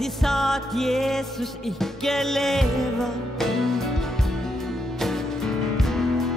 De sa at Jesus ikke lever.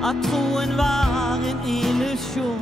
At troen var en illusjon.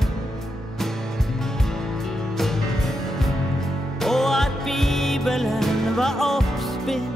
Og at Bibelen var oppspinn.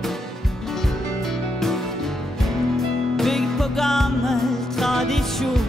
Bygd på gammel tradisjon.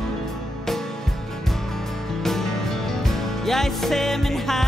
Jeg ser min Herre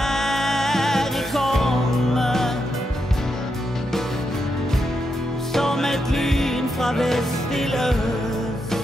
lyn fra vest til øst.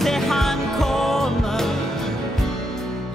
Se, han kommer,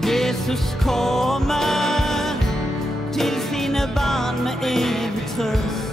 Jesus kommer til sine barn med evig trøst.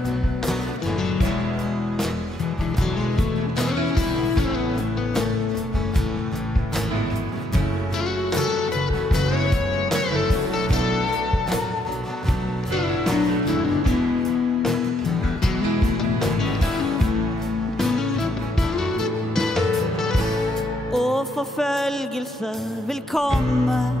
Forfølgelse vil komme.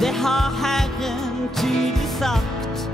Det har Herren tydelig sagt.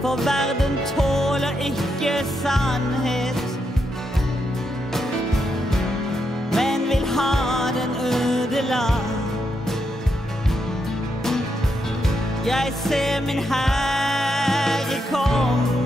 For verden tåler ikke sannhet, men vil ha den ødelagt. Jeg ser min Herre komme.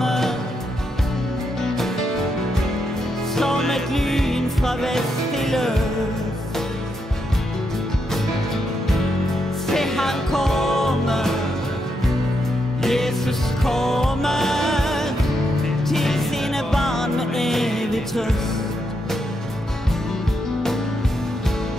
Et lyn fra vest til øst. Se, han kommer, Jesus kommer til sine barn med evig trøst.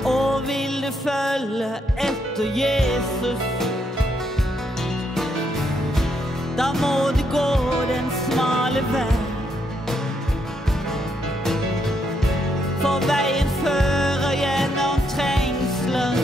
Og vil du følge etter Jesus, For veien fører gjennom trengsler.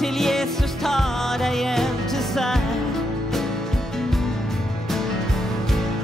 Til Jesus tar deg hjem til seg.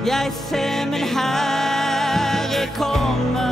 Jeg ser min Herre komme.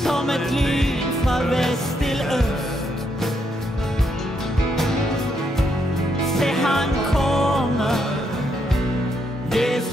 Som et lyn fra vest til øst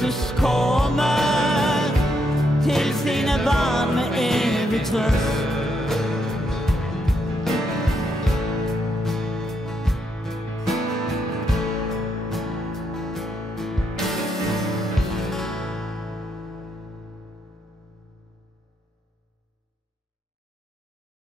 Jesus kommer til sine barn med evig trøst.